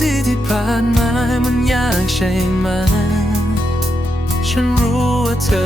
ที่ผ่านมามันยากใช่ไหม ฉันรู้ว่าเธอ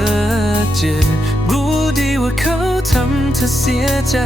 เจ็บรู้ดีว่าเขาทำเธอเสียใจ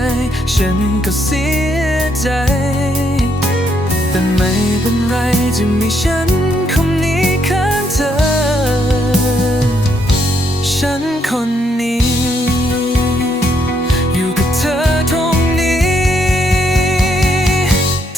ฉันก็เสียใจ แต่ไม่เป็นไรจะมีฉัน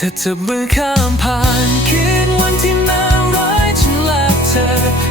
ธอจะมือข้ามผ่านคืนวันที่น่าร้ายฉันรักเธอ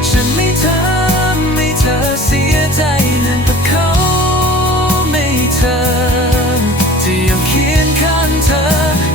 ฉันไม่ทำให้เธอเสียใจนั่นแต่เขาไม่เธอที่ยังเคียงข้างเธอ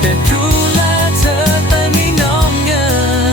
แต่ดูแลเธอแต่ไม่น้องเงิ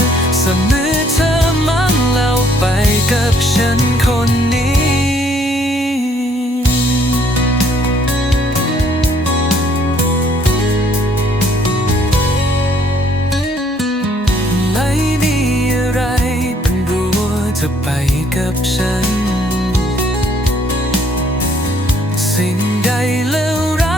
นเสมอเธอมั่งแล้วไปกับฉัน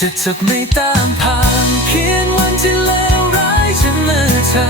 จะจับไม่ตามผ่านเพียงวันที่เลวร้ายฉันเมื่อเธอ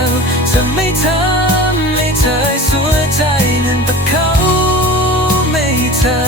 จะไม่ทำให้เธอสวยใจนั่นแต่เขาไม่เธอ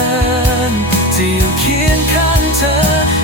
จะอยู่เคียงข้างเธอ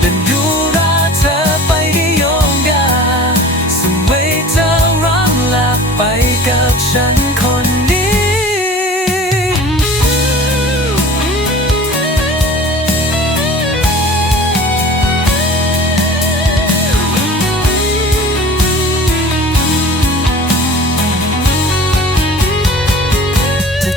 และดูราเธอไปให้ยงยาสมัยเธอร้องลาไปกับฉัน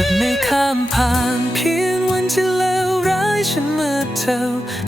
จะไม่ข้ามผ่านเพียงวันที่เลวร้ายฉันเมื่อเธอ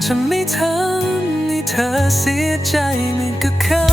จะไม่ทำให้เธอเสียใจเหมือนกับเขา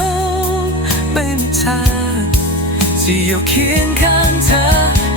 ไม่มีทางที่อยู่เคียงข้างเธอ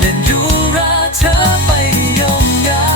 และดูราเธอไปยงยา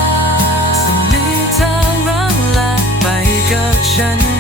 จะมีทางรักลาไปกับฉัน